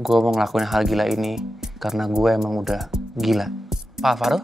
gue mau ngelakuin hal gila ini karena gue emang udah gila. Pak Alvaro?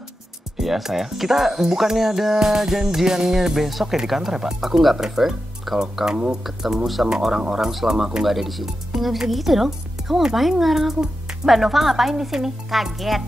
Iya, saya. Kita bukannya ada janjiannya besok ya di kantor ya, Pak? Aku nggak prefer kalau kamu ketemu sama orang-orang selama aku nggak ada di sini. Nggak bisa gitu dong. Kamu ngapain ngelarang aku? Mbak Nova ngapain di sini? Kaget.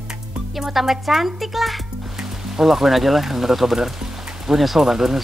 Ya mau tambah cantik lah. Lo lakuin aja lah menurut lo bener. Gue nyesel bantuin lo.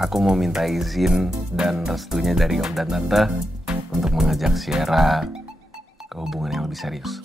Aku mau minta izin dan restunya dari Om dan Tante untuk mengajak Sierra Kaupungan yang lebih serius.